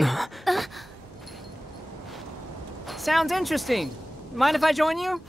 Hi. Sounds interesting. Mind if I join you?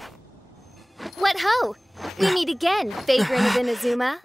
What ho! We meet again, Vagrant of Inazuma.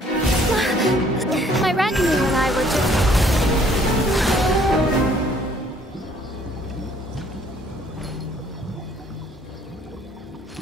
My retinue and I were just...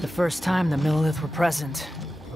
The first time the Millelith were present,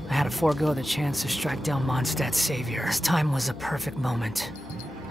I had to forego the chance to strike down Mondstadt's savior. This time was a perfect moment.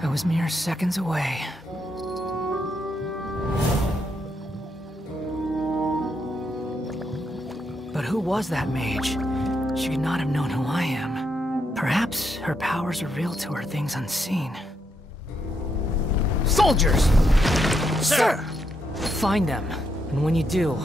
I was mere seconds away. But who was that mage? She could not have known who I am. Perhaps her powers revealed to her things unseen. Soldiers! Sir! Find them, and when you do,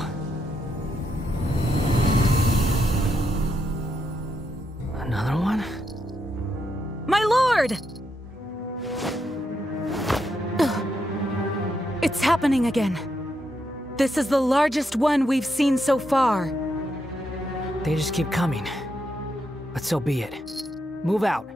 Another one? My lord! It's happening again. This is the largest one we've seen so far. They just keep coming. But so be it. Move out.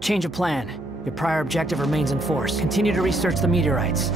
Change of plan. Your prior objective remains in force. Continue to research the meteorites.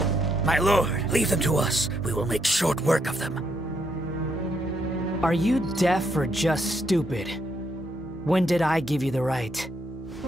My lord, leave them to us. We will make short work of them. Are you deaf or just stupid? When did I give you the right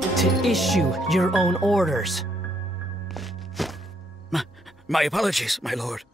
to issue your own orders? My, my apologies, my lord.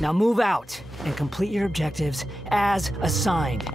Now move out and complete your objectives as assigned.